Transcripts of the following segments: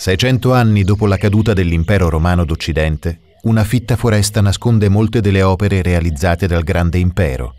600 anni dopo la caduta dell'impero romano d'Occidente, una fitta foresta nasconde molte delle opere realizzate dal grande impero.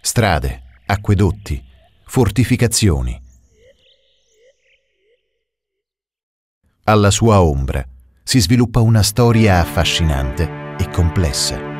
Strade, acquedotti, fortificazioni. Alla sua ombra si sviluppa una storia affascinante e complessa.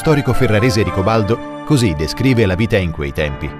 Storico ferrarese Ricobaldo così descrive la vita in quei tempi.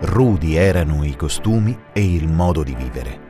Rudi erano i costumi e il modo di vivere.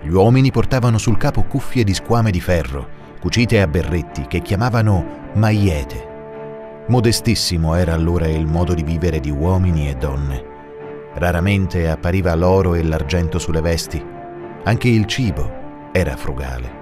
Gli uomini portavano sul capo cuffie di squame di ferro, cucite a berretti, che chiamavano maiete. Modestissimo era allora il modo di vivere di uomini e donne. Raramente appariva l'oro e l'argento sulle vesti. Anche il cibo era frugale.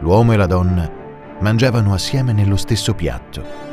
L'uomo e la donna mangiavano assieme nello stesso piatto.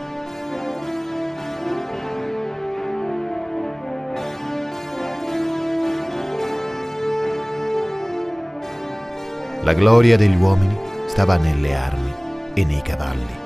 La gloria degli uomini stava nelle armi e nei cavalli.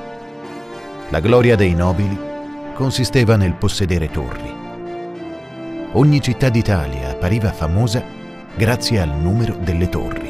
La gloria dei nobili consisteva nel possedere torri. Ogni città d'Italia appariva famosa grazie al numero delle torri.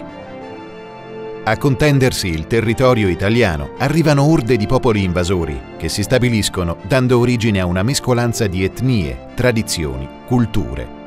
A contendersi il territorio italiano arrivano orde di popoli invasori che si stabiliscono dando origine a una mescolanza di etnie, tradizioni, culture.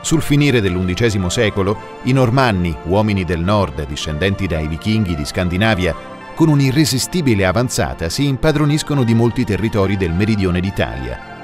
Sul finire dell'undicesimo secolo, i normanni, uomini del nord discendenti dai vichinghi di Scandinavia, con un'irresistibile avanzata si impadroniscono di molti territori del meridione d'Italia.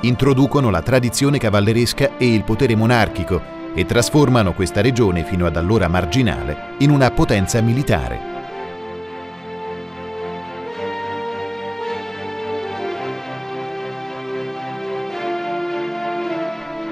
Introducono la tradizione cavalleresca e il potere monarchico e trasformano questa regione fino ad allora marginale in una potenza militare.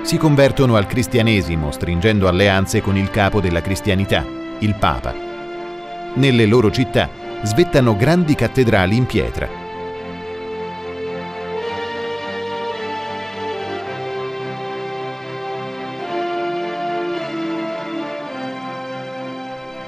Si convertono al cristianesimo stringendo alleanze con il capo della cristianità, il Papa. Nelle loro città svettano grandi cattedrali in pietra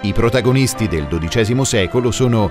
I protagonisti del XII secolo sono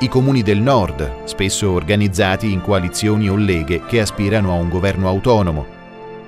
i comuni del nord, spesso organizzati in coalizioni o leghe che aspirano a un governo autonomo.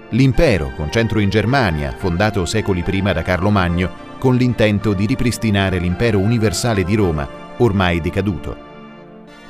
L'impero, con centro in Germania, fondato secoli prima da Carlo Magno, con l'intento di ripristinare l'impero universale di Roma, ormai decaduto.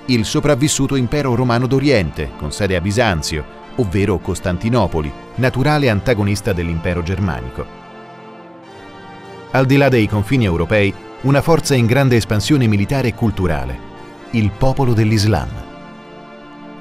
Il sopravvissuto impero romano d'Oriente, con sede a Bisanzio, ovvero Costantinopoli, naturale antagonista dell'impero germanico. Al di là dei confini europei, una forza in grande espansione militare e culturale, il popolo dell'Islam.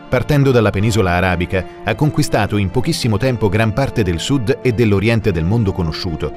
Partendo dalla penisola arabica, ha conquistato in pochissimo tempo gran parte del sud e dell'oriente del mondo conosciuto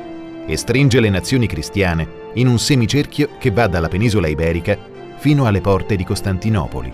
e stringe le nazioni cristiane in un semicerchio che va dalla penisola iberica fino alle porte di Costantinopoli.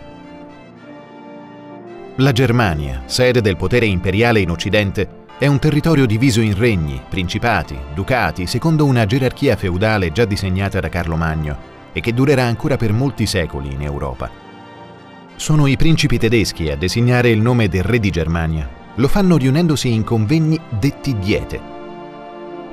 La Germania, sede del potere imperiale in Occidente, è un territorio diviso in regni, principati, ducati, secondo una gerarchia feudale già disegnata da Carlo Magno e che durerà ancora per molti secoli in Europa. Sono i principi tedeschi a designare il nome del re di Germania. Lo fanno riunendosi in convegni detti diete.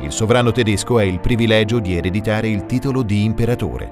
Il sovrano tedesco ha il privilegio di ereditare il titolo di imperatore.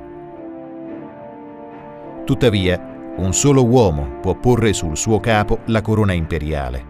Tuttavia, un solo uomo può porre sul suo capo la corona imperiale,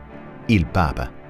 il Papa.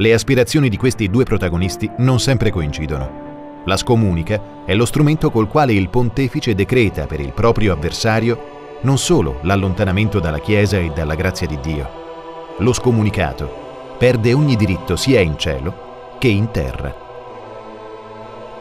Le aspirazioni di questi due protagonisti non sempre coincidono. La scomunica è lo strumento col quale il pontefice decreta per il proprio avversario non solo l'allontanamento dalla Chiesa e dalla grazia di Dio. Lo scomunicato perde ogni diritto sia in cielo che in terra.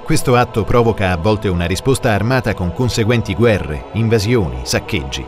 Questo atto provoca a volte una risposta armata con conseguenti guerre, invasioni, saccheggi.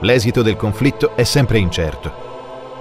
L'esito del conflitto è sempre incerto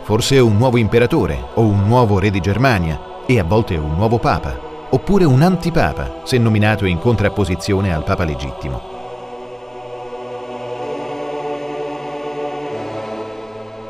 forse un nuovo imperatore o un nuovo re di Germania e a volte un nuovo papa, oppure un antipapa se nominato in contrapposizione al papa legittimo.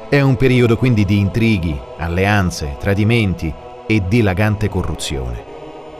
È un periodo quindi di intrighi, alleanze, tradimenti e dilagante corruzione.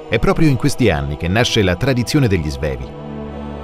È proprio in questi anni che nasce la tradizione degli svevi.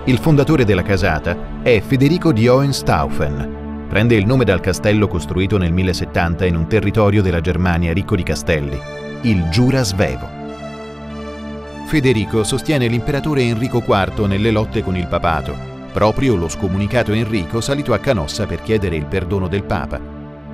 Il fondatore della casata è Federico di Hohenstaufen, Prende il nome dal castello costruito nel 1070 in un territorio della Germania ricco di castelli, il Giura Svevo. Federico sostiene l'imperatore Enrico IV nelle lotte con il papato. Proprio lo scomunicato Enrico salito a Canossa per chiedere il perdono del papa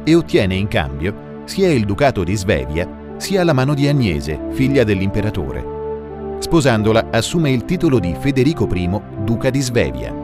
e ottiene in cambio sia il ducato di Svevia sia la mano di Agnese, figlia dell'imperatore. Sposandola assume il titolo di Federico I, duca di Svevia.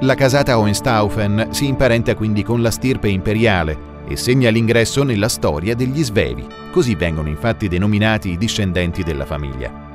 La casata Hohenstaufen si imparenta quindi con la stirpe imperiale e segna l'ingresso nella storia degli Svevi, così vengono infatti denominati i discendenti della famiglia.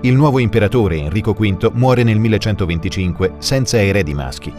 Il nuovo imperatore Enrico V muore nel 1125 senza eredi maschi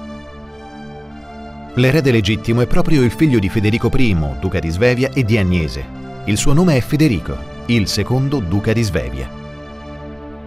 L'erede legittimo è proprio il figlio di Federico I, duca di Svevia, e di Agnese. Il suo nome è Federico, il secondo duca di Svevia.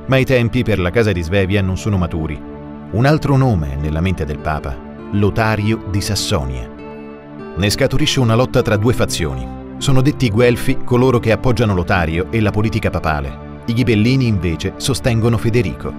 Ma i tempi per la casa di Svevia non sono maturi. Un altro nome nella mente del Papa, Lotario di Sassonia. Ne scaturisce una lotta tra due fazioni. Sono detti Guelfi coloro che appoggiano Lotario e la politica papale. I Ghibellini invece sostengono Federico.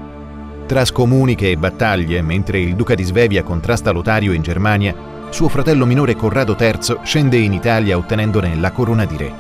Tra scomuniche e battaglie, mentre il duca di Svevia contrasta Lotario in Germania, suo fratello minore Corrado III scende in Italia ottenendone la corona di re.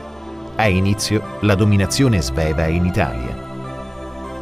Ha inizio la dominazione sveva in Italia.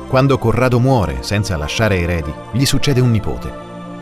Quando Corrado muore senza lasciare eredi, gli succede un nipote.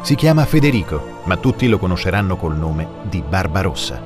Si chiama Federico, ma tutti lo conosceranno col nome di Barbarossa.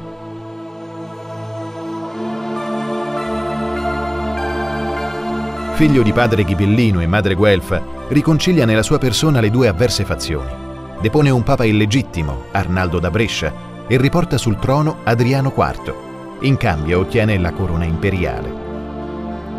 Figlio di padre ghibellino e madre guelfa, riconcilia nella sua persona le due avverse fazioni depone un papa illegittimo, Arnaldo da Brescia, e riporta sul trono Adriano IV. In cambio ottiene la corona imperiale.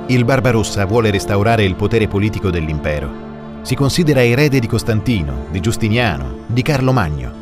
Il Barbarossa vuole restaurare il potere politico dell'impero. Si considera erede di Costantino, di Giustiniano, di Carlo Magno.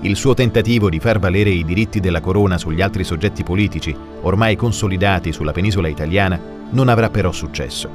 Il suo tentativo di far valere i diritti della corona sugli altri soggetti politici, ormai consolidati sulla penisola italiana, non avrà però successo.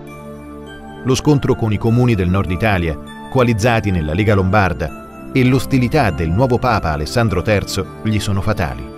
Lo scontro con i comuni del nord Italia, coalizzati nella Lega Lombarda, e l'ostilità del nuovo Papa Alessandro III gli sono fatali.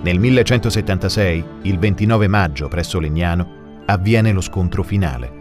Nel 1176, il 29 maggio presso Legnano, avviene lo scontro finale.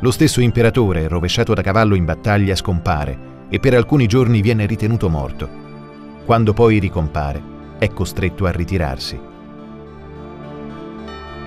Lo stesso imperatore, rovesciato da cavallo in battaglia, scompare e per alcuni giorni viene ritenuto morto. Quando poi ricompare, è costretto a ritirarsi.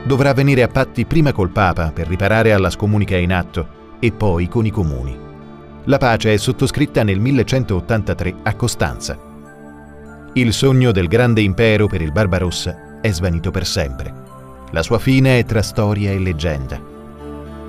Dovrà venire a patti prima col Papa per riparare alla scomunica in atto e poi con i comuni. La pace è sottoscritta nel 1183 a Costanza. Il sogno del grande impero per il Barbarossa è svanito per sempre. La sua fine è tra storia e leggenda.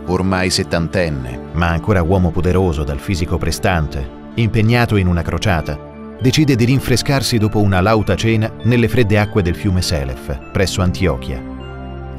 Ormai settantenne, ma ancora uomo poderoso dal fisico prestante, impegnato in una crociata, decide di rinfrescarsi dopo una lauta cena nelle fredde acque del fiume Selef, presso Antiochia.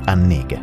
Annega.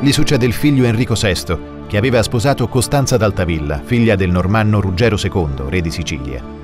Gli succede il figlio Enrico VI, che aveva sposato Costanza d'Altavilla, figlia del normanno Ruggero II, re di Sicilia.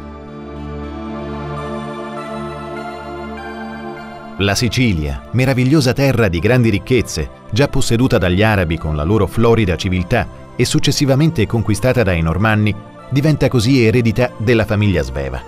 La Sicilia, meravigliosa terra di grandi ricchezze, già posseduta dagli arabi con la loro florida civiltà e successivamente conquistata dai normanni, diventa così eredità della famiglia Sveva.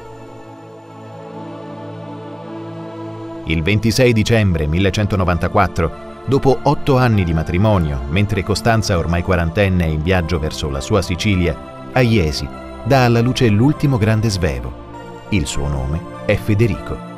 Il 26 dicembre 1194 Dopo otto anni di matrimonio, mentre Costanza, ormai quarantenne, è in viaggio verso la sua Sicilia, a Iesi dà alla luce l'ultimo grande svevo. Il suo nome è Federico.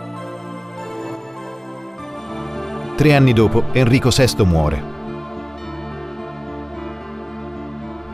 Tre anni dopo, Enrico VI muore.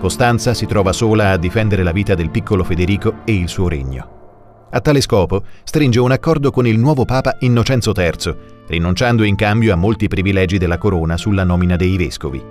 Costanza si trova sola a difendere la vita del piccolo Federico e il suo regno. A tale scopo stringe un accordo con il nuovo Papa Innocenzo III rinunciando in cambio a molti privilegi della corona sulla nomina dei vescovi.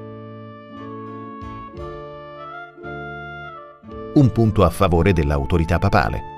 Un punto a favore dell'autorità papale.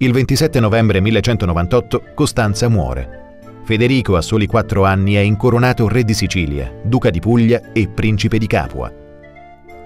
Il 27 novembre 1198 Costanza muore. Federico a soli quattro anni è incoronato re di Sicilia, duca di Puglia e principe di Capua.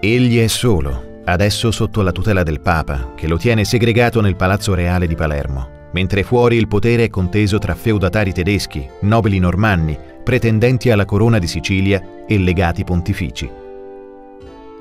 Egli è solo, adesso sotto la tutela del Papa, che lo tiene segregato nel Palazzo Reale di Palermo mentre fuori il potere è conteso tra feudatari tedeschi, nobili normanni, pretendenti alla corona di Sicilia e legati pontifici.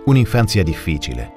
Un'infanzia difficile,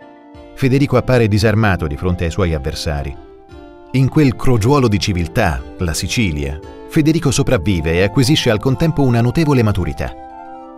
Federico appare disarmato di fronte ai suoi avversari. In quel crogiuolo di civiltà, la Sicilia, Federico sopravvive e acquisisce al contempo una notevole maturità.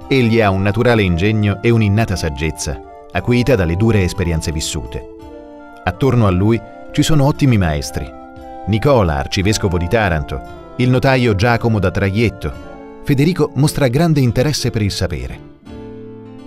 Egli ha un naturale ingegno e un'innata saggezza, acuita dalle dure esperienze vissute. Attorno a lui ci sono ottimi maestri. Nicola, arcivescovo di Taranto, il notaio Giacomo da Traietto. Federico mostra grande interesse per il sapere.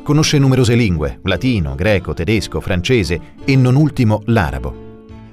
Conosce numerose lingue, latino, greco, tedesco, francese e non ultimo l'arabo.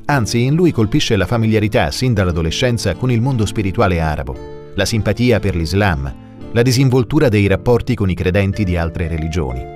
Anzi, in lui colpisce la familiarità sin dall'adolescenza con il mondo spirituale arabo, la simpatia per l'Islam, la disinvoltura dei rapporti con i credenti di altre religioni.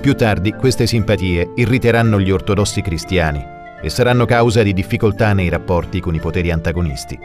Più tardi queste simpatie irriteranno gli ortodossi cristiani e saranno causa di difficoltà nei rapporti con i poteri antagonisti.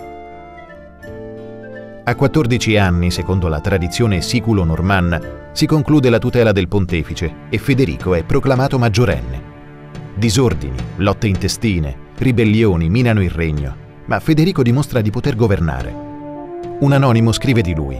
A 14 anni, secondo la tradizione siculo-normanna, si conclude la tutela del pontefice e Federico è proclamato maggiorenne. Disordini, lotte intestine, ribellioni minano il regno, ma Federico dimostra di poter governare. Un anonimo scrive di lui.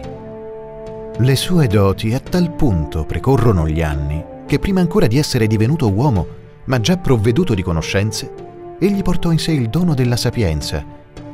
Le sue doti a tal punto precorrono gli anni che prima ancora di essere divenuto uomo, ma già provveduto di conoscenze, egli portò in sé il dono della sapienza,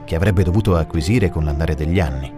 che avrebbe dovuto acquisire con l'andare degli anni.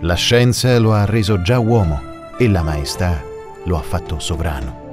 La scienza lo ha reso già uomo e la maestà lo ha fatto sovrano.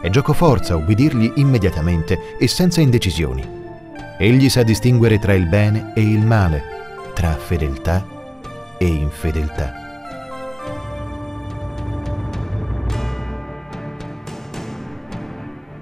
È gioco forza ubbidirgli immediatamente e senza indecisioni. Egli sa distinguere tra il bene e il male, tra fedeltà e infedeltà.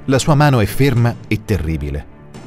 La sua mano è ferma e terribile.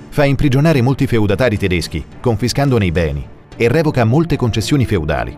Fa imprigionare molti feudatari tedeschi, confiscandone i beni, e revoca molte concessioni feudali.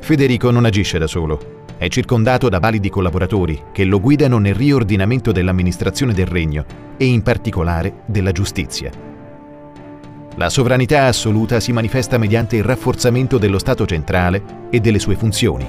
Federico non agisce da solo. È circondato da validi collaboratori che lo guidano nel riordinamento dell'amministrazione del regno e in particolare della giustizia. La sovranità assoluta si manifesta mediante il rafforzamento dello Stato centrale e delle sue funzioni.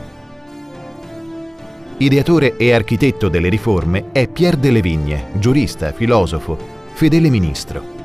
Ideatore e architetto delle riforme è Pierre delle Vigne, giurista, filosofo, fedele ministro.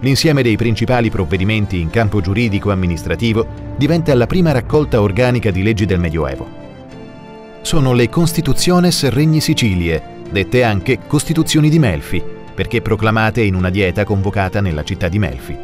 L'insieme dei principali provvedimenti in campo giuridico-amministrativo diventa la prima raccolta organica di leggi del Medioevo. Sono le Constitutiones Regni Sicilie, dette anche Costituzioni di Melfi, perché proclamate in una dieta convocata nella città di Melfi.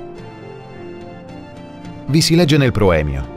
Vi si legge nel proemio.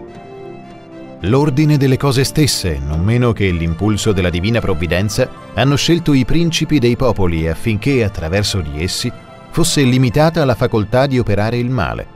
L'ordine delle cose stesse, non meno che l'impulso della divina provvidenza, hanno scelto i principi dei popoli affinché, attraverso di essi, fosse limitata la facoltà di operare il male.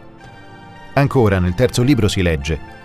Ancora nel terzo libro si legge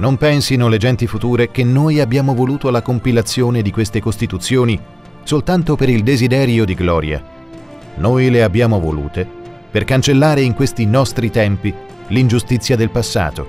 Non pensino le genti future che noi abbiamo voluto la compilazione di queste Costituzioni soltanto per il desiderio di gloria. Noi le abbiamo volute per cancellare in questi nostri tempi l'ingiustizia del passato,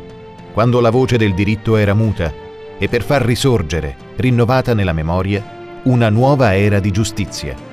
quando la voce del diritto era muta, e per far risorgere, rinnovata nella memoria, una nuova era di giustizia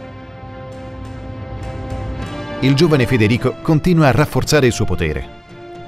il giovane Federico continua a rafforzare il suo potere.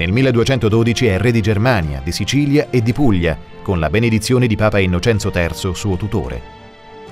Nel 1212 è re di Germania, di Sicilia e di Puglia, con la benedizione di Papa Innocenzo III, suo tutore.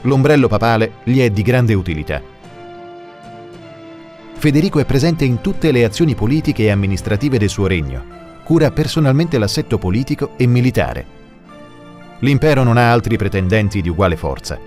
L'ombrello papale gli è di grande utilità. Federico è presente in tutte le azioni politiche e amministrative del suo regno, cura personalmente l'assetto politico e militare. L'impero non ha altri pretendenti di uguale forza.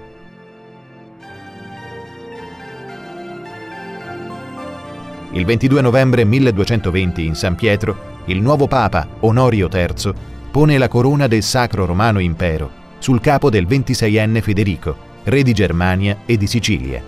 Il 22 novembre 1220 in San Pietro, il nuovo Papa Onorio III pone la corona del Sacro Romano Impero sul capo del 26enne Federico, re di Germania e di Sicilia.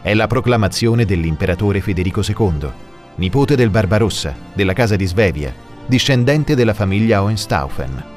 È la proclamazione dell'imperatore Federico II, nipote del Barbarossa, della casa di Svevia, discendente della famiglia Hohenstaufen.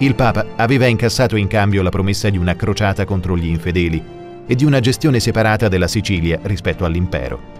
Il Papa aveva incassato in cambio la promessa di una crociata contro gli infedeli e di una gestione separata della Sicilia rispetto all'impero.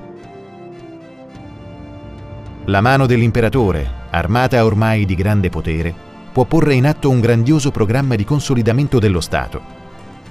La mano dell'imperatore, armata ormai di grande potere, può porre in atto un grandioso programma di consolidamento dello Stato.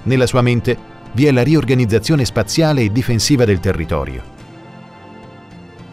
Nella sua mente vi è la riorganizzazione spaziale e difensiva del territorio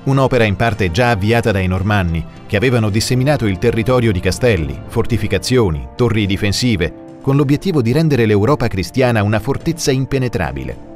un'opera in parte già avviata dai Normanni, che avevano disseminato il territorio di castelli, fortificazioni, torri difensive, con l'obiettivo di rendere l'Europa cristiana una fortezza impenetrabile.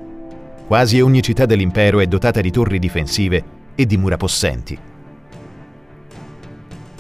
Quasi ogni città dell'impero è dotata di torri difensive e di mura possenti.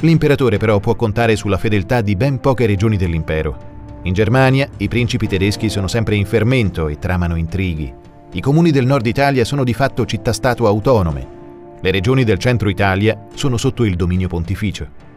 L'imperatore però può contare sulla fedeltà di ben poche regioni dell'impero. In Germania i principi tedeschi sono sempre in fermento e tramano intrighi. I comuni del nord Italia sono di fatto città-stato autonome. Le regioni del centro Italia sono sotto il dominio pontificio.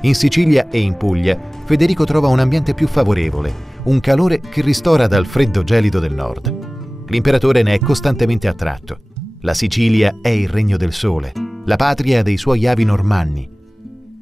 In Sicilia e in Puglia Federico trova un ambiente più favorevole, un calore che ristora dal freddo gelido del nord. L'imperatore ne è costantemente attratto. La Sicilia è il regno del sole, la patria dei suoi avi normanni.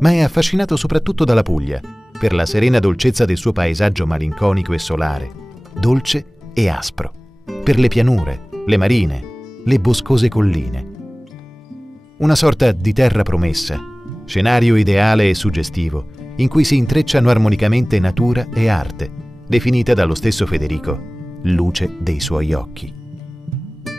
Ma è affascinato soprattutto dalla Puglia, per la serena dolcezza del suo paesaggio malinconico e solare, dolce e aspro, per le pianure, le marine, le boscose colline. Una sorta di terra promessa, scenario ideale e suggestivo, in cui si intrecciano armonicamente natura e arte, definita dallo stesso Federico luce dei suoi occhi.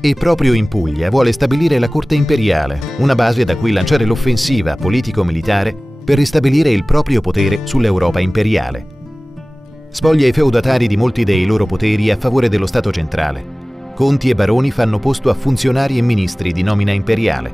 E proprio in Puglia vuole stabilire la corte imperiale, una base da cui lanciare l'offensiva politico-militare per ristabilire il proprio potere sull'Europa imperiale. Spoglia i feudatari di molti dei loro poteri a favore dello Stato centrale. Conti e baroni fanno posto a funzionari e ministri di nomina imperiale.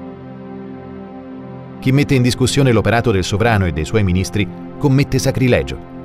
Chi mette in discussione l'operato del sovrano e dei suoi ministri commette sacrilegio.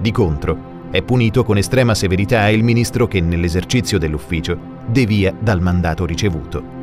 Di contro, è punito con estrema severità il ministro che nell'esercizio dell'ufficio devia dal mandato ricevuto.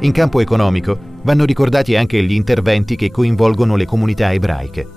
In campo economico vanno ricordati anche gli interventi che coinvolgono le comunità ebraiche.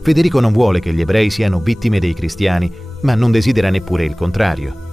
Federico non vuole che gli ebrei siano vittime dei cristiani, ma non desidera neppure il contrario.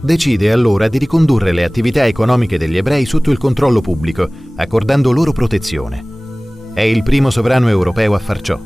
Decide allora di ricondurre le attività economiche degli ebrei sotto il controllo pubblico, accordando loro protezione. È il primo sovrano europeo a far ciò.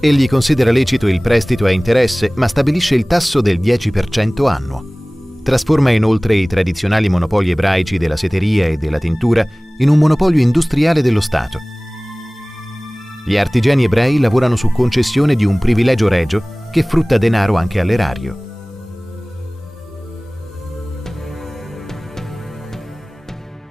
Egli considera lecito il prestito a interesse, ma stabilisce il tasso del 10% annuo. Trasforma inoltre i tradizionali monopoli ebraici della seteria e della tintura in un monopolio industriale dello Stato. Gli artigiani ebrei lavorano su concessione di un privilegio regio che frutta denaro anche all'erario.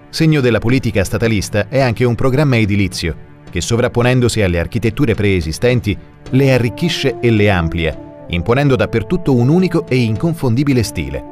Segno della politica statalista è anche un programma edilizio che sovrapponendosi alle architetture preesistenti le arricchisce e le amplia, imponendo dappertutto un unico e inconfondibile stile.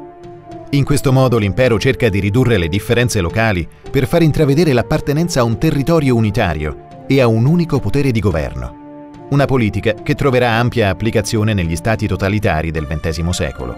In questo modo l'impero cerca di ridurre le differenze locali per far intravedere l'appartenenza a un territorio unitario e a un unico potere di governo. Una politica che troverà ampia applicazione negli stati totalitari del XX secolo.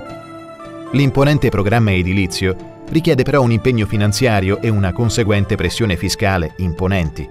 L'imponente programma edilizio richiede però un impegno finanziario e una conseguente pressione fiscale imponenti.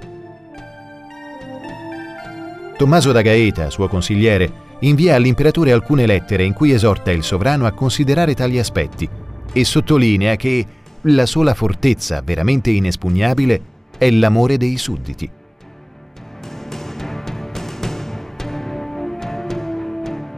Tommaso da Gaeta, suo consigliere, invia all'imperatore alcune lettere in cui esorta il sovrano a considerare tali aspetti e sottolinea che la sola fortezza veramente inespugnabile è l'amore dei sudditi.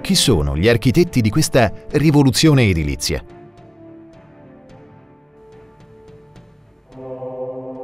Chi sono gli architetti di questa rivoluzione edilizia?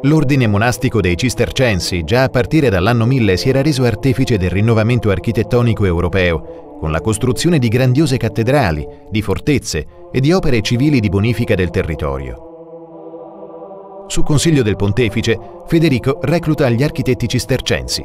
L'ordine monastico dei Cistercensi, già a partire dall'anno 1000, si era reso artefice del rinnovamento architettonico europeo, con la costruzione di grandiose cattedrali, di fortezze e di opere civili di bonifica del territorio. Su consiglio del pontefice, Federico recluta gli architetti cistercensi.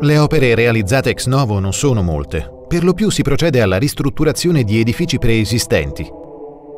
Le opere realizzate ex novo non sono molte, per lo più si procede alla ristrutturazione di edifici preesistenti,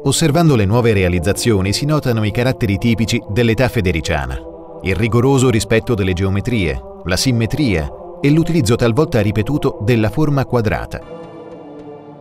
Osservando le nuove realizzazioni si notano i caratteri tipici dell'età federiciana, il rigoroso rispetto delle geometrie, la simmetria e l'utilizzo talvolta ripetuto della forma quadrata.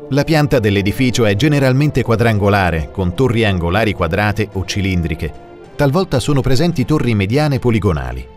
La pianta dell'edificio è generalmente quadrangolare, con torri angolari quadrate o cilindriche. Talvolta sono presenti torri mediane poligonali.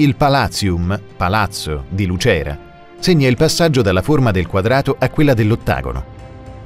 Il Palatium, palazzo di Lucera, segna il passaggio dalla forma del quadrato a quella dell'ottagono.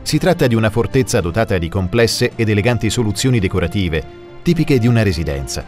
Si tratta di una fortezza dotata di complesse ed eleganti soluzioni decorative, tipiche di una residenza.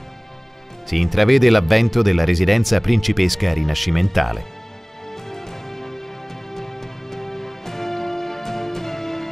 Si intravede l'avvento della residenza principesca rinascimentale.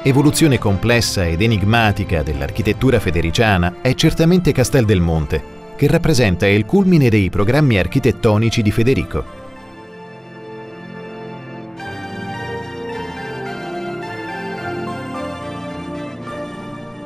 Evoluzione complessa ed enigmatica dell'architettura federiciana è certamente Castel del Monte, che rappresenta il culmine dei programmi architettonici di Federico.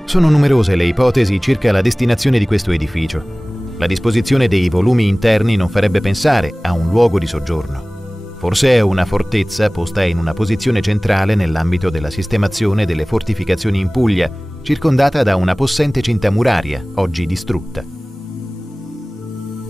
Sono numerose le ipotesi circa la destinazione di questo edificio. La disposizione dei volumi interni non farebbe pensare a un luogo di soggiorno. Forse è una fortezza posta in una posizione centrale nell'ambito della sistemazione delle fortificazioni in Puglia, circondata da una possente cinta muraria, oggi distrutta.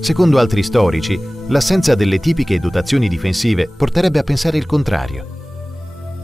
Secondo altri storici, l'assenza delle tipiche dotazioni difensive porterebbe a pensare il contrario.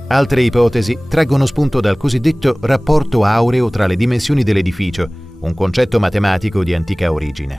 Altre ipotesi traggono spunto dal cosiddetto rapporto aureo tra le dimensioni dell'edificio, un concetto matematico di antica origine.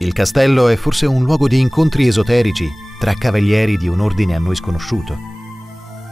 Il castello è forse un luogo di incontri esoterici tra cavalieri di un ordine a noi sconosciuto.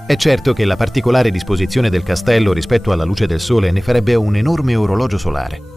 È certo che la particolare disposizione del castello rispetto alla luce del sole ne farebbe un enorme orologio solare.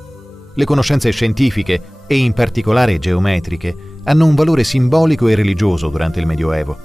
Le conoscenze scientifiche, e in particolare geometriche, hanno un valore simbolico e religioso durante il Medioevo.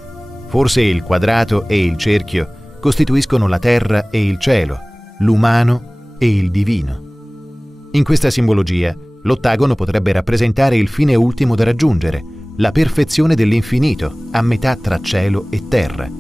Forse il quadrato e il cerchio costituiscono la terra e il cielo, l'umano e il divino. In questa simbologia, l'ottagono potrebbe rappresentare il fine ultimo da raggiungere, la perfezione dell'infinito, a metà tra cielo e terra.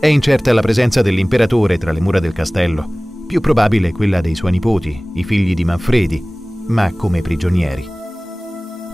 È incerta la presenza dell'imperatore tra le mura del castello, più probabile quella dei suoi nipoti, i figli di Manfredi, ma come prigionieri.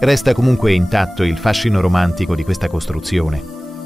Resta comunque intatto il fascino romantico di questa costruzione,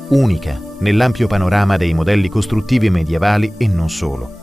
unica nell'ampio panorama dei modelli costruttivi medievali e non solo.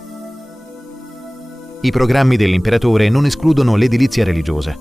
I programmi dell'imperatore non escludono l'edilizia religiosa,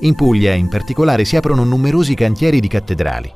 in Puglia in particolare si aprono numerosi cantieri di cattedrali.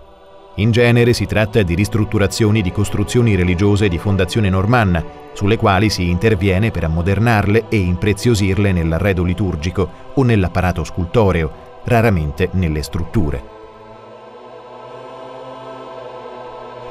In genere si tratta di ristrutturazioni di costruzioni religiose di fondazione normanna, sulle quali si interviene per ammodernarle e impreziosirle nell'arredo liturgico o nell'apparato scultoreo, raramente nelle strutture.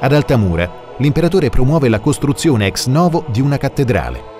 Ad Altamura, l'imperatore promuove la costruzione ex novo di una cattedrale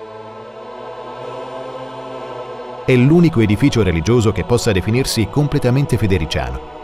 è l'unico edificio religioso che possa definirsi completamente federiciano.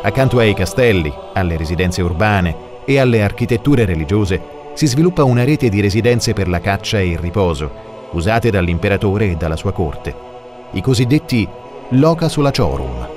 Accanto ai castelli, alle residenze urbane e alle architetture religiose si sviluppa una rete di residenze per la caccia e il riposo, usate dall'imperatore e dalla sua corte, i cosiddetti loca solacorum,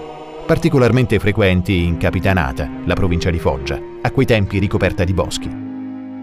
particolarmente frequenti in Capitanata, la provincia di Foggia, a quei tempi ricoperta di boschi.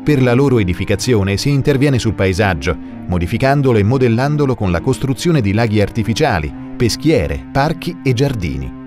Per la loro edificazione si interviene sul paesaggio, modificandolo e modellandolo con la costruzione di laghi artificiali, peschiere, parchi e giardini.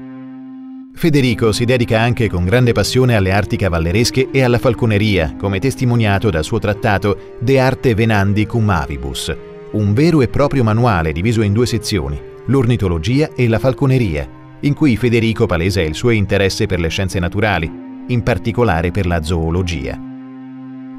Federico si dedica anche con grande passione alle arti cavalleresche e alla falconeria, come testimoniato dal suo trattato De arte venandi cum avibus, un vero e proprio manuale diviso in due sezioni, l'ornitologia e la falconeria, in cui Federico palesa il suo interesse per le scienze naturali, in particolare per la zoologia.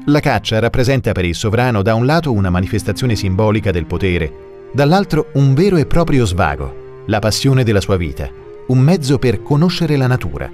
La caccia rappresenta per il sovrano da un lato una manifestazione simbolica del potere, dall'altro un vero e proprio svago, la passione della sua vita, un mezzo per conoscere la natura.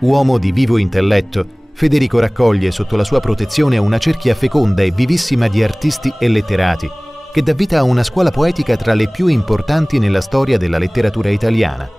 Uomo di vivo intelletto, Federico raccoglie sotto la sua protezione una cerchia feconda e vivissima di artisti e letterati, che dà vita a una scuola poetica tra le più importanti nella storia della letteratura italiana,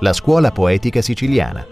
la scuola poetica siciliana.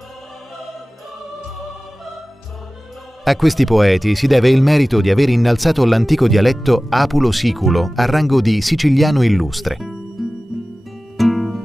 A questi poeti si deve il merito di aver innalzato l'antico dialetto apulo-siculo a rango di siciliano illustre.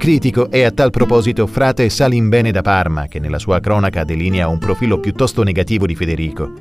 Critico è a tal proposito frate Salimbene da Parma, che nella sua cronaca delinea un profilo piuttosto negativo di Federico,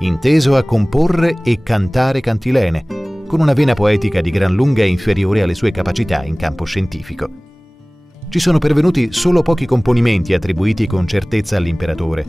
inteso a comporre e cantare cantilene, con una vena poetica di gran lunga inferiore alle sue capacità in campo scientifico. Ci sono pervenuti solo pochi componimenti attribuiti con certezza all'imperatore,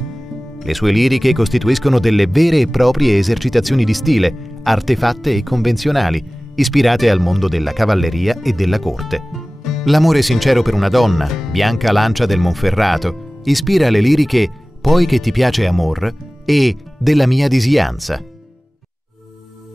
le sue liriche costituiscono delle vere e proprie esercitazioni di stile, artefatte e convenzionali, ispirate al mondo della cavalleria e della corte. L'amore sincero per una donna, Bianca Lancia del Monferrato, ispira le liriche Poi che ti piace amor e Della mia disianza.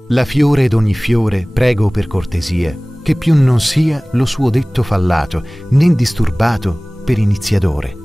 La fiore d'ogni fiore prego per cortesia, che più non sia lo suo detto fallato, né disturbato per iniziadore,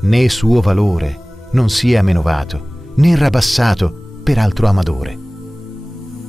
né suo valore non sia menovato, né rabassato per altro amadore.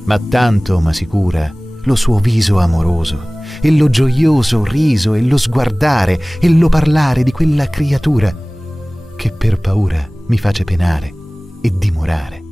Ma tanto ma sicura lo suo viso amoroso, e lo gioioso riso, e lo sguardare, e lo parlare di quella creatura, che per paura mi face penare e dimorare,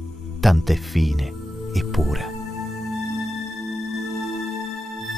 tant'è fine e pura.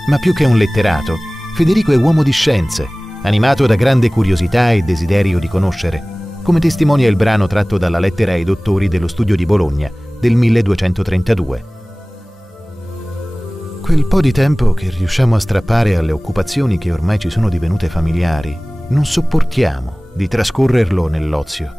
Ma più che un letterato, Federico è uomo di scienze, animato da grande curiosità e desiderio di conoscere come testimonia il brano tratto dalla lettera ai dottori dello studio di Bologna del 1232. Quel po' di tempo che riusciamo a strappare alle occupazioni che ormai ci sono divenute familiari, non sopportiamo di trascorrerlo nell'ozio.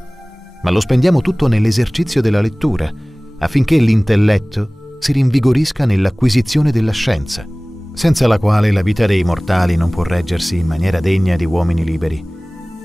ma lo spendiamo tutto nell'esercizio della lettura, affinché l'intelletto si rinvigorisca nell'acquisizione della scienza, senza la quale la vita dei mortali non può reggersi in maniera degna di uomini liberi.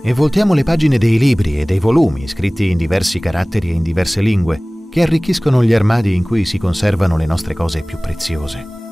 E voltiamo le pagine dei libri e dei volumi, scritti in diversi caratteri e in diverse lingue, che arricchiscono gli armadi in cui si conservano le nostre cose più preziose.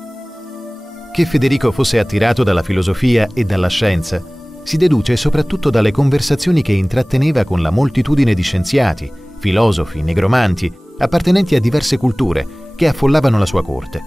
Che Federico fosse attirato dalla filosofia e dalla scienza si deduce soprattutto dalle conversazioni che intratteneva con la moltitudine di scienziati, filosofi, negromanti, appartenenti a diverse culture che affollavano la sua corte.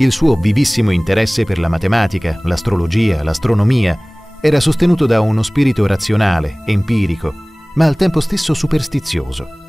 Il suo vivissimo interesse per la matematica, l'astrologia, l'astronomia era sostenuto da uno spirito razionale, empirico, ma al tempo stesso superstizioso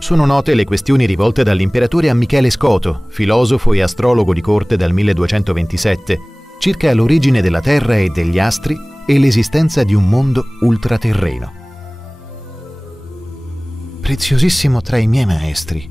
sono note le questioni rivolte dall'imperatore a Michele Scoto, filosofo e astrologo di corte dal 1227, circa l'origine della Terra e degli astri e l'esistenza di un mondo ultraterreno. Preziosissimo tra i miei maestri,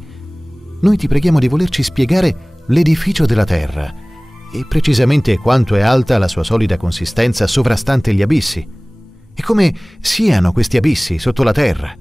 noi ti preghiamo di volerci spiegare l'edificio della Terra e precisamente quanto è alta la sua solida consistenza sovrastante gli abissi. E come siano questi abissi sotto la Terra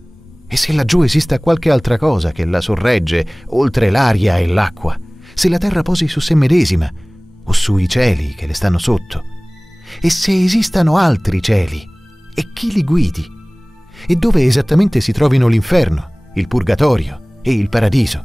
e se laggiù esista qualche altra cosa che la sorregge, oltre l'aria e l'acqua, se la terra posi su se medesima, o sui cieli che le stanno sotto, e se esistano altri cieli, e chi li guidi, e dove esattamente si trovino l'inferno, il purgatorio e il paradiso,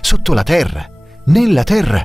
sotto la terra, nella terra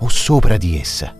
o sopra di essa.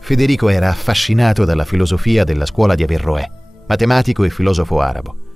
Federico era affascinato dalla filosofia della scuola di Averroè, matematico e filosofo arabo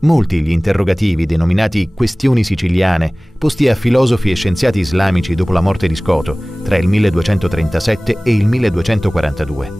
Molti gli interrogativi, denominati questioni siciliane, posti a filosofi e scienziati islamici dopo la morte di Scoto, tra il 1237 e il 1242.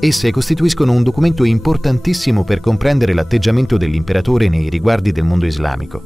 Esse costituiscono un documento importantissimo per comprendere l'atteggiamento dell'imperatore nei riguardi del mondo islamico.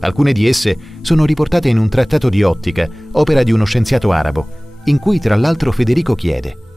Alcune di esse sono riportate in un trattato di ottica, opera di uno scienziato arabo, in cui tra l'altro Federico chiede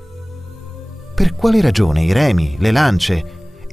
per quale ragione i remi, le lance,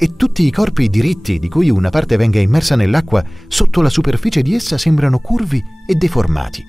e tutti i corpi diritti di cui una parte venga immersa nell'acqua sotto la superficie di essa sembrano curvi e deformati.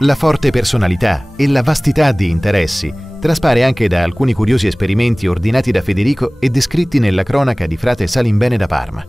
La forte personalità e la vastità di interessi traspare anche da alcuni curiosi esperimenti ordinati da Federico e descritti nella cronaca di frate Salimbene da Parma.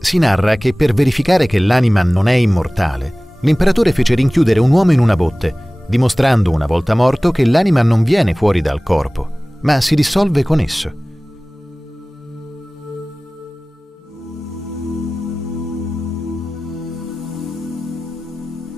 Si narra che per verificare che l'anima non è immortale, l'imperatore fece rinchiudere un uomo in una botte dimostrando una volta morto che l'anima non viene fuori dal corpo, ma si dissolve con esso.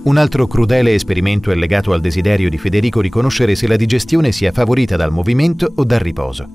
Un altro crudele esperimento è legato al desiderio di Federico di conoscere se la digestione sia favorita dal movimento o dal riposo.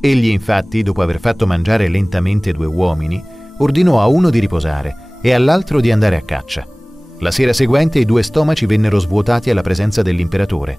Egli infatti, dopo aver fatto mangiare lentamente due uomini, ordinò a uno di riposare e all'altro di andare a caccia. La sera seguente i due stomaci vennero svuotati alla presenza dell'imperatore,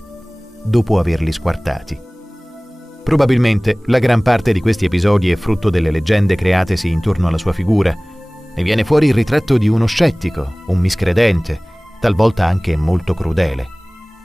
dopo averli squartati. Probabilmente la gran parte di questi episodi è frutto delle leggende createsi intorno alla sua figura. Ne viene fuori il ritratto di uno scettico, un miscredente, talvolta anche molto crudele.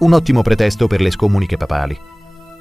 Un ottimo pretesto per le scomuniche papali.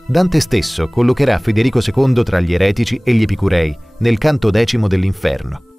Dante stesso collocherà Federico II tra gli eretici e gli epicurei nel canto decimo dell'inferno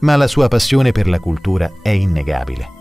ma la sua passione per la cultura è innegabile.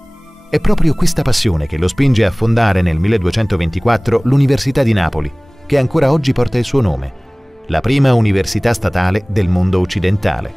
È proprio questa passione che lo spinge a fondare nel 1224 l'Università di Napoli, che ancora oggi porta il suo nome, la prima università statale del mondo occidentale.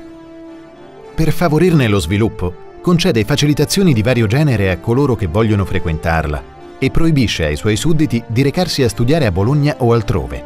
Per favorirne lo sviluppo, concede facilitazioni di vario genere a coloro che vogliono frequentarla e proibisce ai suoi sudditi di recarsi a studiare a Bologna o altrove.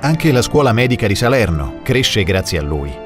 Anche la scuola medica di Salerno cresce grazie a lui.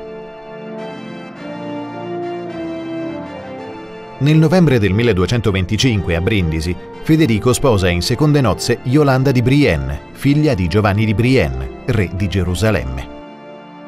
Nel novembre del 1225 a Brindisi, Federico sposa in seconde nozze Yolanda di Brienne, figlia di Giovanni di Brienne, re di Gerusalemme.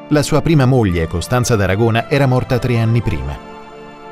La sua prima moglie, Costanza d'Aragona, era morta tre anni prima.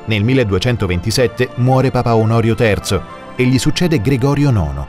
Nel 1227 muore Papa Onorio III e gli succede Gregorio IX.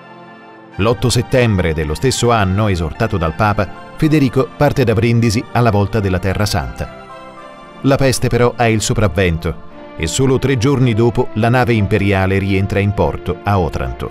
L'8 settembre dello stesso anno, esortato dal Papa, Federico parte da Brindisi alla volta della Terra Santa. La peste però ha il sopravvento e solo tre giorni dopo la nave imperiale rientra in porto a Otranto.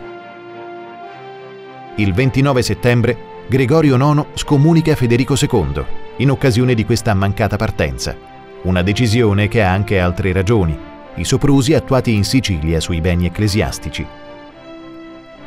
Il 29 settembre Gregorio IX scomunica Federico II in occasione di questa mancata partenza, una decisione che ha anche altre ragioni, i soprusi attuati in Sicilia sui beni ecclesiastici.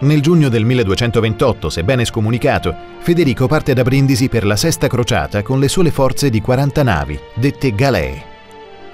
Nel giugno del 1228, sebbene scomunicato, Federico parte da Brindisi per la sesta crociata con le sole forze di 40 navi, dette galee.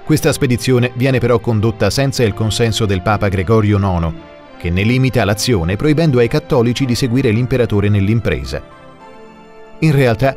Questa spedizione viene però condotta senza il consenso del Papa Gregorio IX, che ne limita l'azione proibendo ai cattolici di seguire l'imperatore nell'impresa. In realtà,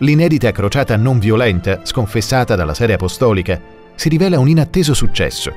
l'inedita crociata non violenta, sconfessata dalla sede apostolica, si rivela un inatteso successo.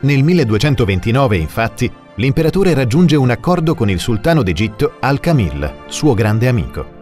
Nel 1229, infatti, l'imperatore raggiunge un accordo con il sultano d'Egitto Al-Kamil, suo grande amico.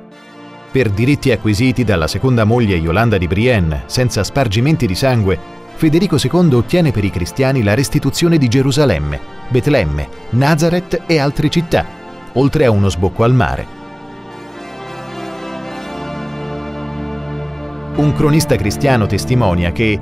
Per diritti acquisiti dalla seconda moglie Yolanda di Brienne, senza spargimenti di sangue, Federico II ottiene per i cristiani la restituzione di Gerusalemme, Betlemme, Nazareth e altre città, oltre a uno sbocco al mare. Un cronista cristiano testimonia che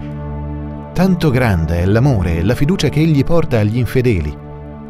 tanto grande è l'amore e la fiducia che egli porta agli infedeli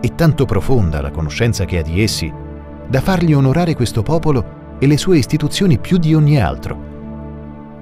e tanto profonda la conoscenza che ha di essi, da fargli onorare questo popolo e le sue istituzioni più di ogni altro.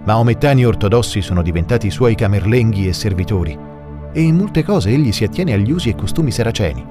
Maomettani ortodossi sono diventati suoi camerlenghi e servitori, e in molte cose egli si attiene agli usi e costumi saraceni.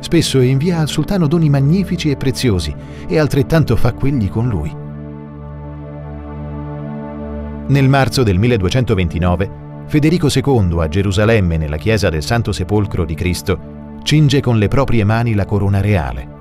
Spesso invia al sultano doni magnifici e preziosi, e altrettanto fa quegli con lui. Nel marzo del 1229, Federico II a Gerusalemme, nella chiesa del Santo Sepolcro di Cristo, cinge con le proprie mani la corona reale.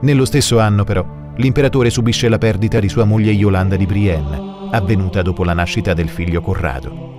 Nello stesso anno, però, l'imperatore subisce la perdita di sua moglie Yolanda di Brienne, avvenuta dopo la nascita del figlio Corrado.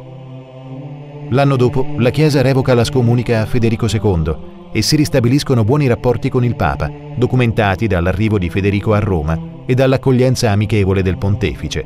L'anno dopo, la Chiesa revoca la scomunica a Federico II e si ristabiliscono buoni rapporti con il Papa, documentati dall'arrivo di Federico a Roma e dall'accoglienza amichevole del pontefice.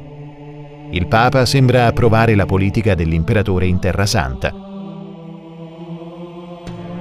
Il Papa sembra approvare la politica dell'imperatore in Terra Santa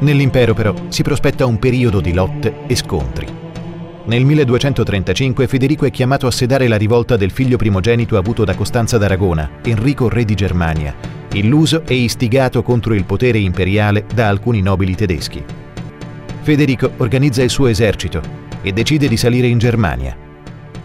Nell'impero però si prospetta un periodo di lotte e scontri. Nel 1235 Federico è chiamato a sedare la rivolta del figlio primogenito avuto da Costanza d'Aragona, Enrico re di Germania, illuso e istigato contro il potere imperiale da alcuni nobili tedeschi. Federico organizza il suo esercito e decide di salire in Germania.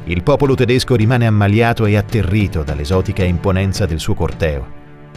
Il popolo tedesco rimane ammaliato e atterrito dall'esotica imponenza del suo corteo.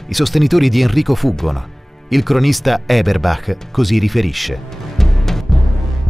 I sostenitori di Enrico fuggono il cronista Eberbach così riferisce.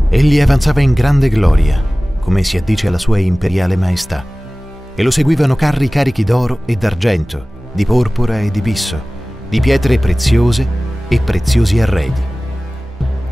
Egli avanzava in grande gloria, come si addice alla sua imperiale maestà, e lo seguivano carri carichi d'oro e d'argento, di porpora e di bisso, di pietre preziose e preziosi arredi.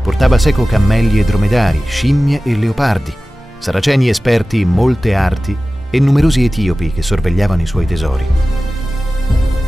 Portava seco cammelli e dromedari, scimmie e leopardi, saraceni esperti in molte arti e numerosi etiopi che sorvegliavano i suoi tesori.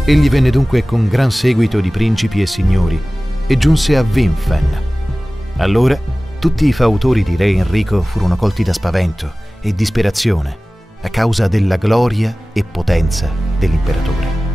Egli venne dunque con gran seguito di principi e signori e giunse a Wimpfen. Allora tutti i fautori di re Enrico furono colti da spavento e disperazione a causa della gloria e potenza dell'imperatore.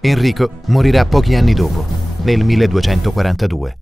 Enrico morirà pochi anni dopo, nel 1242.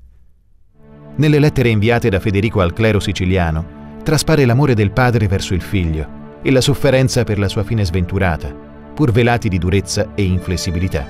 Nelle lettere inviate da Federico al clero siciliano traspare l'amore del padre verso il figlio e la sofferenza per la sua fine sventurata pur velati di durezza e inflessibilità.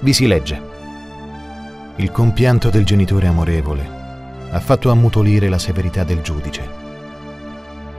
Vi si legge. Il compianto del genitore amorevole ha fatto ammutolire la severità del giudice.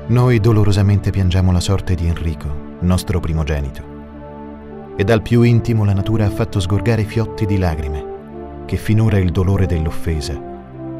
Noi dolorosamente piangiamo la sorte di Enrico, nostro primogenito, e dal più intimo la natura ha fatto sgorgare fiotti di lagrime che finora il dolore dell'offesa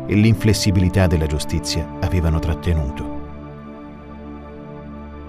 e l'inflessibilità della giustizia avevano trattenuto.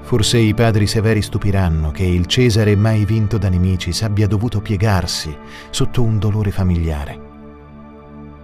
Forse i padri severi stupiranno che il Cesare mai vinto da nemici s'abbia dovuto piegarsi sotto un dolore familiare.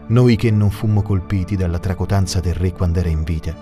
Noi che non fummo colpiti dalla tracotanza del re quando era in vita,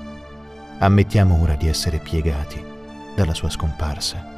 ammettiamo ora di essere piegati dalla sua scomparsa.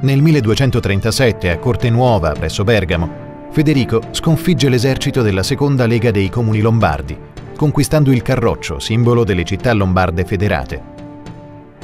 Nel 1237, a Corte Nuova, presso Bergamo, Federico sconfigge l'esercito della seconda lega dei comuni lombardi, conquistando il Carroccio, simbolo delle città lombarde federate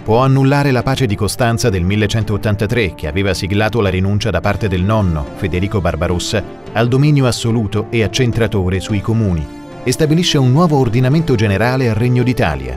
può annullare la pace di Costanza del 1183 che aveva siglato la rinuncia da parte del nonno, Federico Barbarossa, al dominio assoluto e accentratore sui comuni e stabilisce un nuovo ordinamento generale al Regno d'Italia.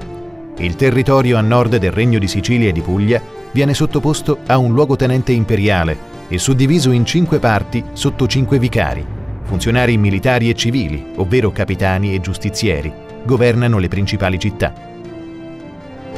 Il territorio a nord del Regno di Sicilia e di Puglia viene sottoposto a un luogotenente imperiale e suddiviso in cinque parti sotto cinque vicari, funzionari militari e civili, ovvero capitani e giustizieri, governano le principali città.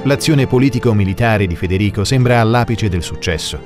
L'azione politico-militare di Federico sembra all'apice del successo.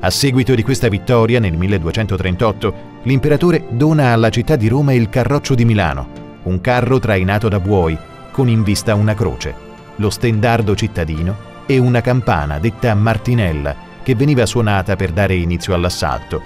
A seguito di questa vittoria, nel 1238, l'imperatore dona alla città di Roma il Carroccio di Milano, un carro trainato da buoi, con in vista una croce, lo stendardo cittadino e una campana detta martinella che veniva suonata per dare inizio all'assalto.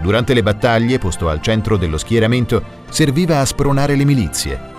Durante le battaglie, posto al centro dello schieramento, serviva a spronare le milizie.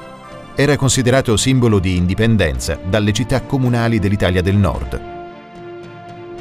Era considerato simbolo di indipendenza dalle città comunali dell'Italia del Nord.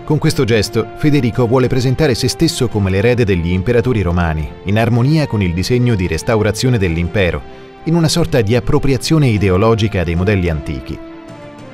Con questo gesto Federico vuole presentare se stesso come l'erede degli imperatori romani, in armonia con il disegno di restaurazione dell'impero, in una sorta di appropriazione ideologica dei modelli antichi.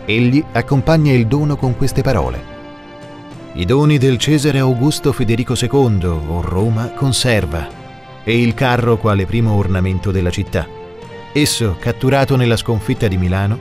Egli accompagna il dono con queste parole. I doni del Cesare Augusto Federico II, o Roma, conserva, e il carro quale primo ornamento della città. Esso, catturato nella sconfitta di Milano,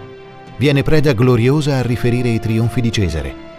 viene preda gloriosa a riferire i trionfi di Cesare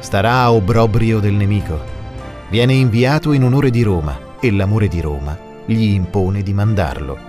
starà a obbrobrio del nemico. Viene inviato in onore di Roma e l'amore di Roma gli impone di mandarlo.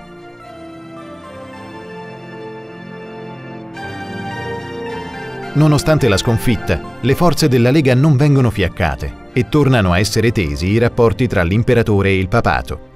Nonostante la sconfitta, le forze della Lega non vengono fiaccate e tornano a essere tesi i rapporti tra l'imperatore e il papato.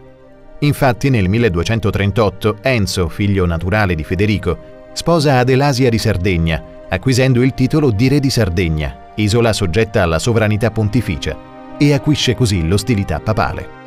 Infatti nel 1238 Enzo, figlio naturale di Federico, sposa Adelasia di Sardegna, acquisendo il titolo di re di Sardegna isola soggetta alla sovranità pontificia, e acquisce così l'ostilità papale.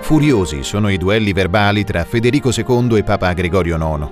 Furiosi sono i duelli verbali tra Federico II e Papa Gregorio IX.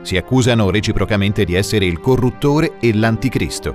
Si accusano reciprocamente di essere il corruttore e l'anticristo.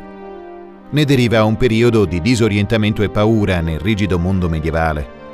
Ne deriva un periodo di disorientamento e paura nel rigido mondo medievale.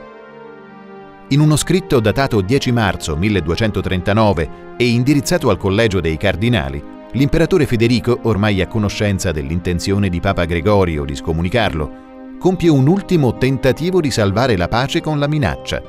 In uno scritto datato 10 marzo 1239 e indirizzato al Collegio dei Cardinali, L'imperatore Federico, ormai a conoscenza dell'intenzione di Papa Gregorio di scomunicarlo, compie un ultimo tentativo di salvare la pace con la minaccia.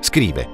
Scrive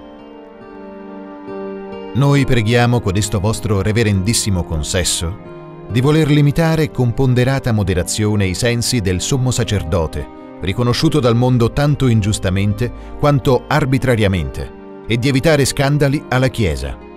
Noi preghiamo codesto vostro reverendissimo consesso di voler limitare con ponderata moderazione i sensi del sommo sacerdote, riconosciuto dal mondo tanto ingiustamente quanto arbitrariamente, e di evitare scandali alla Chiesa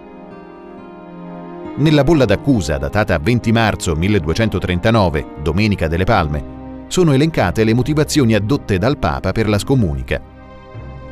nella bolla d'accusa datata 20 marzo 1239, Domenica delle Palme, sono elencate le motivazioni addotte dal Papa per la scomunica.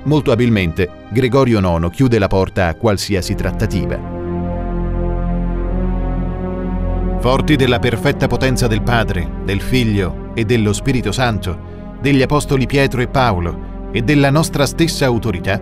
Molto abilmente, Gregorio IX chiude la porta a qualsiasi trattativa. Forti della perfetta potenza del Padre, del Figlio e dello Spirito Santo, degli Apostoli Pietro e Paolo e della nostra stessa autorità,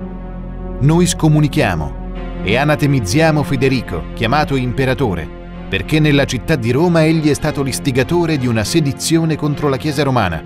noi scomunichiamo e anatemizziamo Federico, chiamato imperatore, perché nella città di Roma egli è stato l'istigatore di una sedizione contro la Chiesa romana,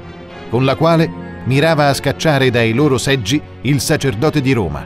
con la quale mirava a scacciare dai loro seggi il sacerdote di Roma.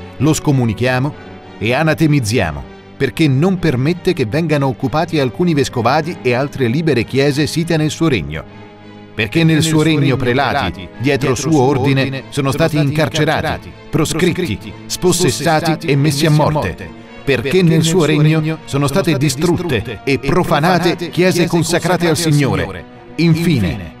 Lo scomunichiamo e anatemizziamo, perché non permette che vengano occupati alcuni vescovadi e altre libere chiese site nel suo regno perché nel suo regno prelati, dietro suo ordine, sono stati incarcerati, proscritti, spossessati e messi a morte, perché nel suo regno sono state distrutte e profanate chiese consacrate al Signore. Infine,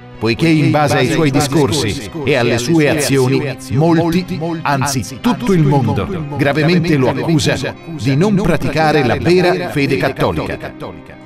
poiché in base ai suoi discorsi e alle sue azioni, molti, anzi tutto il mondo, gravemente lo accusa di non praticare la vera fede cattolica.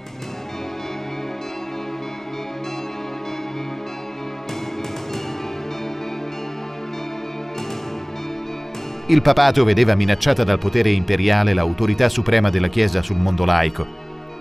Il papato vedeva minacciata dal potere imperiale l'autorità suprema della Chiesa sul mondo laico.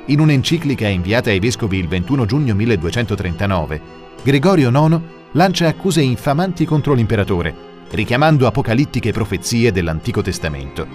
In un'enciclica inviata ai vescovi il 21 giugno 1239, Gregorio IX lancia accuse infamanti contro l'imperatore, richiamando apocalittiche profezie dell'Antico Testamento.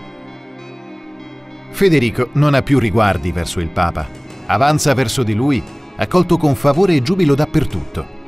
Federico non ha più riguardi verso il Papa. Avanza verso di lui, accolto con favore e giubilo dappertutto.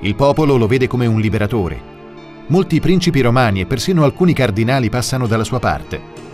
Il popolo lo vede come un liberatore, molti principi romani e persino alcuni cardinali passano dalla sua parte.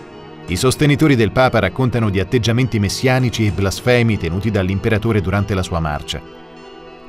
I sostenitori del Papa raccontano di atteggiamenti messianici e blasfemi tenuti dall'imperatore durante la sua marcia.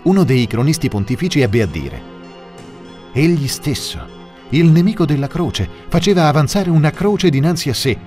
Uno dei cronisti pontifici ebbe a dire Egli stesso, il nemico della croce, faceva avanzare una croce dinanzi a sé,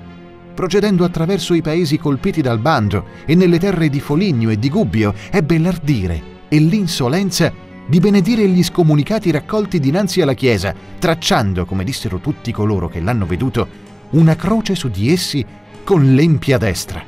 procedendo attraverso i paesi colpiti dal bando e nelle terre di Foligno e di Gubbio, ebbe l'ardire e l'insolenza di benedire gli scomunicati raccolti dinanzi alla chiesa, tracciando, come dissero tutti coloro che l'hanno veduto, una croce su di essi con l'empia destra.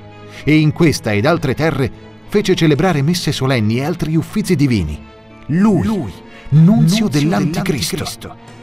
E in questa ed altre terre fece celebrare messe solenni e altri uffizi divini. Lui, Lui nunzio, dell'anticristo. dell'anticristo.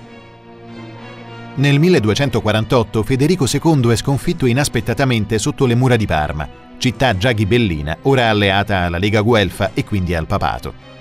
Nel 1248 Federico II è sconfitto inaspettatamente sotto le mura di Parma, città già ghibellina, ora alleata alla Lega Guelfa e quindi al papato.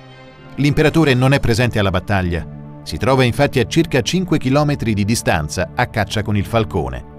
L'imperatore non è presente alla battaglia, si trova infatti a circa 5 km di distanza a caccia con il falcone.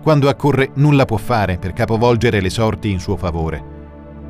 Quando accorre nulla può fare per capovolgere le sorti in suo favore.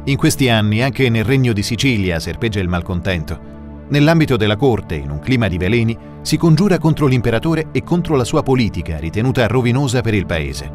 In questi anni anche nel regno di Sicilia serpeggia il malcontento. Nell'ambito della corte, in un clima di veleni, si congiura contro l'imperatore e contro la sua politica, ritenuta rovinosa per il paese.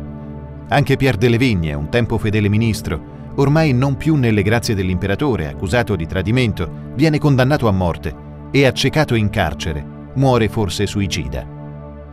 Anche Pier delle Vigne, un tempo fedele ministro, ormai non più nelle grazie dell'imperatore, accusato di tradimento, viene condannato a morte e accecato in carcere, muore forse suicida.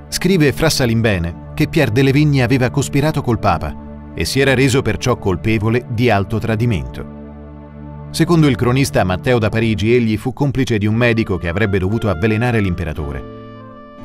Scrive Fra Salimbene che Pier delle Vigne aveva cospirato col Papa e si era reso perciò colpevole di alto tradimento. Secondo il cronista Matteo da Parigi, egli fu complice di un medico che avrebbe dovuto avvelenare l'imperatore.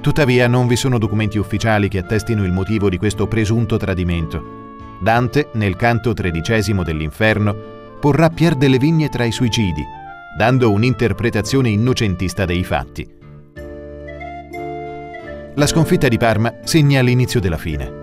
Tuttavia non vi sono documenti ufficiali che attestino il motivo di questo presunto tradimento. Dante, nel canto tredicesimo dell'Inferno, porrà Pier delle Vigne tra i suicidi, dando un'interpretazione innocentista dei fatti. La sconfitta di Parma segna l'inizio della fine.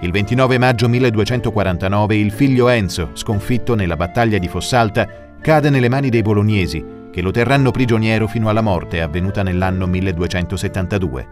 Il 29 maggio 1249 il figlio Enzo, sconfitto nella battaglia di Fossalta, cade nelle mani dei bolognesi, che lo terranno prigioniero fino alla morte avvenuta nell'anno 1272.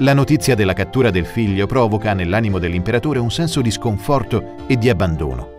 La notizia della cattura del figlio provoca nell'animo dell'imperatore un senso di sconforto e di abbandono.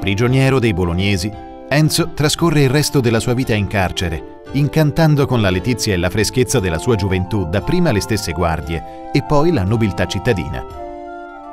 Prigioniero dei bolognesi, Enzo trascorre il resto della sua vita in carcere, incantando con la letizia e la freschezza della sua gioventù dapprima le stesse guardie e poi la nobiltà cittadina.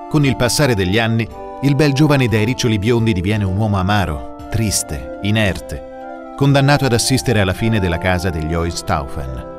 Con il passare degli anni, il bel giovane dai riccioli biondi diviene un uomo amaro, triste, inerte, condannato ad assistere alla fine della casa degli Hohenstaufen.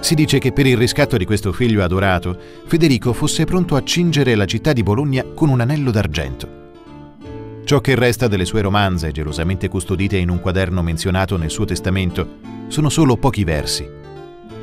Si dice che per il riscatto di questo figlio adorato, Federico fosse pronto a cingere la città di Bologna con un anello d'argento. Ciò che resta delle sue romanze, gelosamente custodite in un quaderno menzionato nel suo testamento, sono solo pochi versi.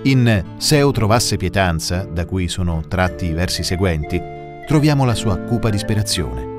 In Se o trovasse pietanza, da cui sono tratti i versi seguenti, troviamo la sua cupa disperazione.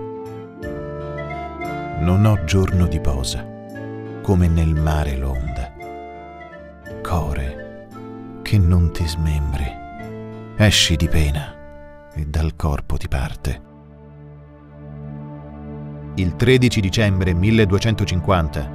Non ho giorno di posa, come nel mare l'onda. Core, che non ti smembri, esci di pena e dal corpo ti parte. Il 13 dicembre 1250,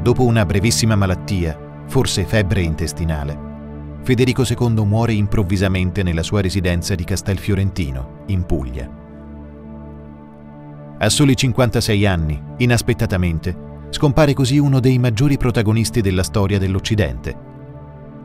dopo una brevissima malattia, forse febbre intestinale, Federico II muore improvvisamente nella sua residenza di Castelfiorentino, in Puglia. A soli 56 anni, inaspettatamente, scompare così uno dei maggiori protagonisti della storia dell'Occidente.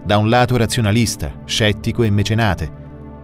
Da un lato razionalista, scettico e mecenate,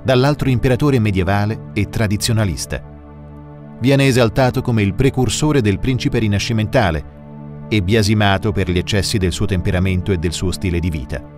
dall'altro imperatore medievale e tradizionalista. Viene esaltato come il precursore del principe rinascimentale e biasimato per gli eccessi del suo temperamento e del suo stile di vita.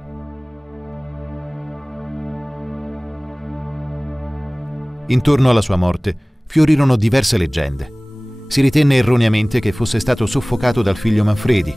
Intorno alla sua morte fiorirono diverse leggende. Si ritenne erroneamente che fosse stato soffocato dal figlio Manfredi.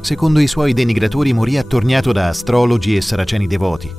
Secondo i suoi denigratori morì attorniato da astrologi e saraceni devoti.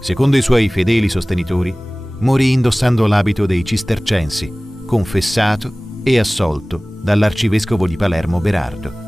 Secondo i suoi fedeli sostenitori, morì indossando l'abito dei cistercensi, confessato e assolto dall'arcivescovo di Palermo Berardo.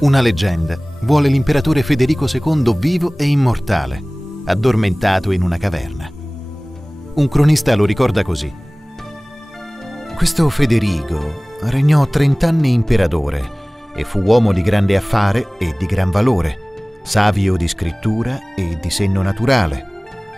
Una leggenda vuole l'imperatore Federico II vivo e immortale addormentato in una caverna. Un cronista lo ricorda così. Questo Federico regnò trent'anni imperatore e fu uomo di grande affare e di gran valore, savio di scrittura e di senno naturale,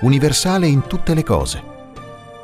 universale in tutte le cose.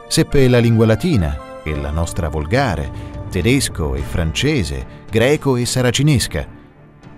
Seppe la lingua latina e la nostra volgare, tedesco e francese, greco e saracinesca,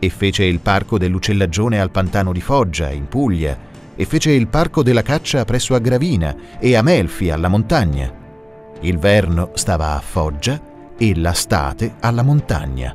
e fece il parco dell'ucellagione al pantano di Foggia, in Puglia, e fece il parco della caccia presso a Gravina e a Melfi alla montagna. Il verno stava a Foggia e l'estate alla montagna.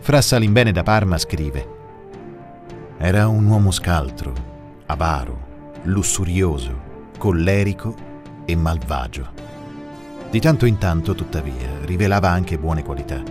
Fra Salimbene da Parma scrive Era un uomo scaltro, avaro, lussurioso, collerico e malvagio. Di tanto in tanto, tuttavia, rivelava anche buone qualità,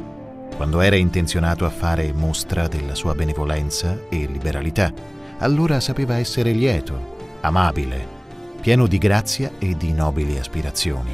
quando era intenzionato a fare mostra della sua benevolenza e liberalità allora sapeva essere lieto, amabile, pieno di grazia e di nobili aspirazioni.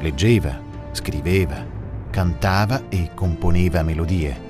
Leggeva, scriveva, cantava e componeva melodie.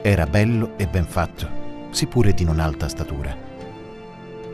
era bello e ben fatto, seppure di non alta statura.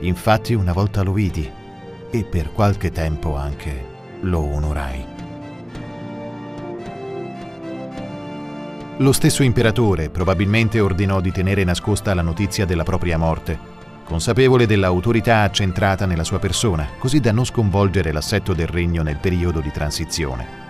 Infatti una volta lo vidi e per qualche tempo anche lo onorai. Lo stesso imperatore probabilmente ordinò di tenere nascosta la notizia della propria morte, consapevole dell'autorità accentrata nella sua persona, così da non sconvolgere l'assetto del regno nel periodo di transizione.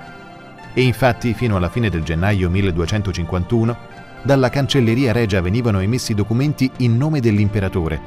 E infatti, fino alla fine del gennaio 1251, dalla cancelleria regia venivano emessi documenti in nome dell'imperatore,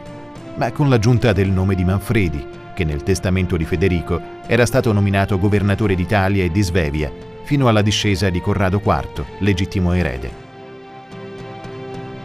ma con l'aggiunta del nome di Manfredi, che nel testamento di Federico era stato nominato governatore d'Italia e di Svevia fino alla discesa di Corrado IV, legittimo erede.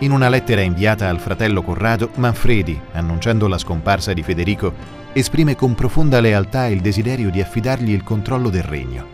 In una lettera inviata al fratello Corrado, Manfredi, annunciando la scomparsa di Federico, esprime con profonda lealtà il desiderio di affidargli il controllo del regno.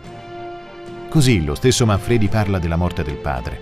Così lo stesso Manfredi parla della morte del padre.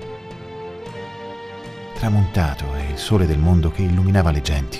Tramontato è il sole del mondo che illuminava le genti.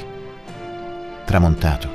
Tramontato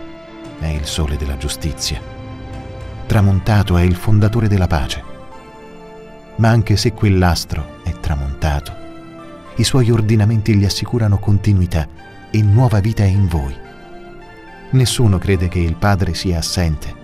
è il sole della giustizia. Tramontato è il fondatore della pace ma anche se quell'astro è tramontato, i suoi ordinamenti gli assicurano continuità e nuova vita in voi. Nessuno crede che il Padre sia assente,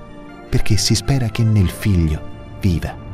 perché si spera che nel Figlio viva.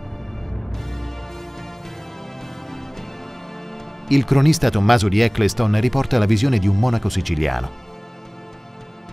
Il cronista Tommaso di Eccleston riporta la visione di un monaco siciliano.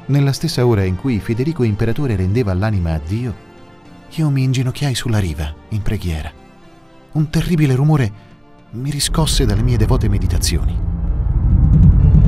Nella stessa ora in cui Federico Imperatore rendeva l'anima a Dio, io mi inginocchiai sulla riva in preghiera un terribile rumore mi riscosse dalle mie devote meditazioni.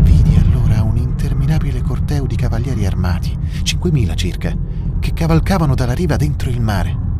Vidi allora un interminabile corteo di cavalieri armati, 5.000 circa, che cavalcavano dalla riva dentro il mare.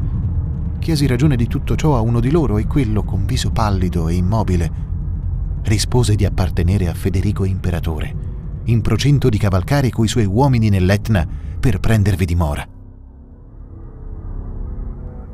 Chiesi ragione di tutto ciò a uno di loro e quello, con viso pallido e immobile, rispose di appartenere a Federico Imperatore, in procinto di cavalcare coi suoi uomini nell'Etna per prendervi dimora.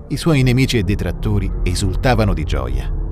I suoi nemici e detrattori esultavano di gioia.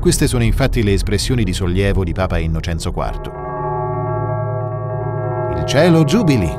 Queste sono infatti le espressioni di sollievo di Papa Innocenzo IV. Il cielo giubili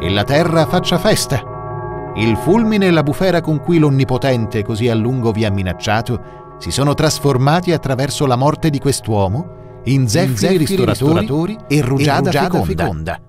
e la terra faccia festa. Il fulmine e la bufera con cui l'Onnipotente così a lungo vi ha minacciato si sono trasformati attraverso la morte di quest'uomo in zeffiri, ristoratori, ristoratori e rugiada, e rugiada feconda. feconda.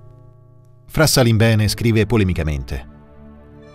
Fra Salimbene scrive polemicamente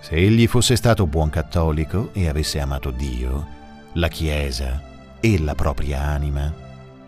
se egli fosse stato buon cattolico e avesse amato Dio, la Chiesa e la propria anima,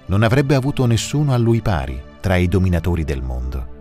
non avrebbe avuto nessuno a lui pari tra i dominatori del mondo.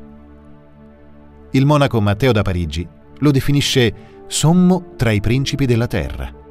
Il monaco Matteo da Parigi lo definisce sommo tra i principi della terra.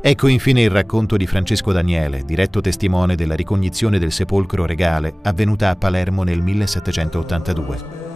Ecco infine il racconto di Francesco Daniele, diretto testimone della ricognizione del sepolcro regale avvenuta a Palermo nel 1782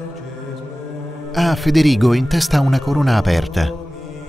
ha Federigo in testa una corona aperta,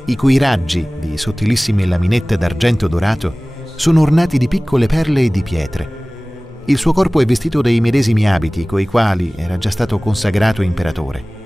i cui raggi, di sottilissime laminette d'argento dorato, sono ornati di piccole perle e di pietre. Il suo corpo è vestito dei medesimi abiti coi quali era già stato consacrato imperatore.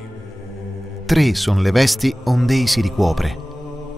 Tre sono le vesti onde ei si ricopre,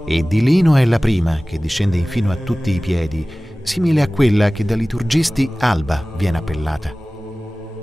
e di lino è la prima, che discende infino a tutti i piedi, simile a quella che da liturgisti alba viene appellata.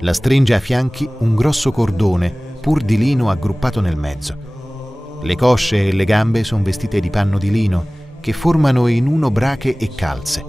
La stringe a fianchi un grosso cordone pur di lino aggruppato nel mezzo. Le cosce e le gambe sono vestite di panno di lino che formano in uno brache e calze.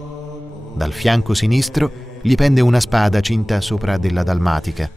Dal fianco sinistro gli pende una spada cinta sopra della dalmatica.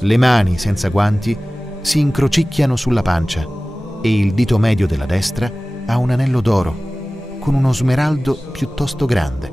Le mani, senza guanti, si incrocicchiano sulla pancia e il dito medio della destra ha un anello d'oro con uno smeraldo piuttosto grande.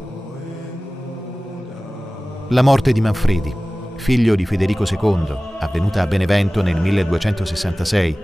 La morte di Manfredi figlio di Federico II, avvenuta a Benevento nel 1266,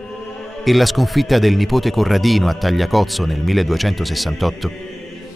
e la sconfitta del nipote Corradino a Tagliacozzo nel 1268,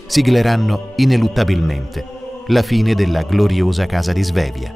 sigleranno ineluttabilmente la fine della gloriosa casa di Svevia.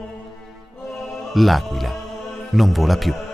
L'aquila non vola più.